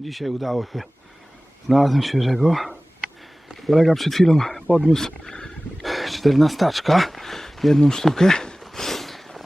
Dzisiaj udało się. Znalazłem świeżego. Kolega przed chwilą podniósł czternastaczka, jedną sztukę.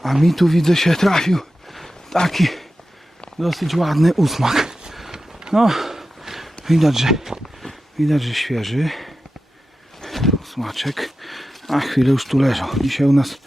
A mi tu widzę się trafił taki dosyć ładny ósmak. No, widać, że widać, że świeży ósmaczek. A chwilę już tu leżał. Dzisiaj u nas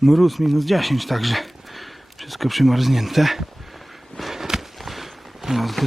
mróz minus 10, także wszystko przymarznięte. Teraz go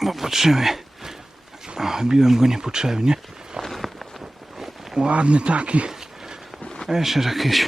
popatrzymy. O, biłem go niepotrzebnie. Ładny taki. Jeszcze jakieś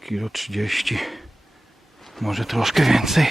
kilo 30. Może troszkę więcej.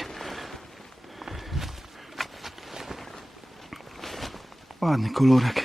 Ładny kolorek.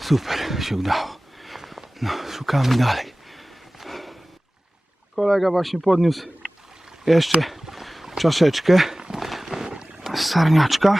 Super się udało. No, szukamy dalej. Kolega właśnie podniósł jeszcze czaszeczkę z sarniaczka.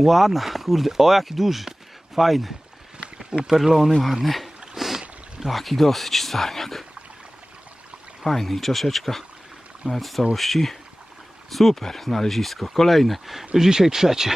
Ładna, kurde, o jaki duży, fajny, uperlony, ładny. Taki dosyć sarniak. Fajny i czaszeczka nawet w całości. Super znalezisko, kolejne, już dzisiaj trzecie.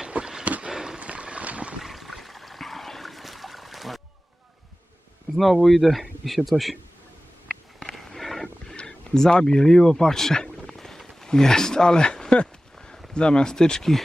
Znowu idę i się coś zabieliło, patrzę. Jest, ale zamiast tyczki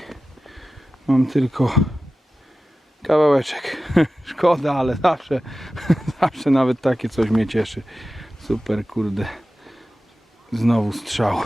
mam tylko kawałeczek. Szkoda, ale zawsze, zawsze nawet takie coś mnie cieszy. Super, kurde. Znowu strzał.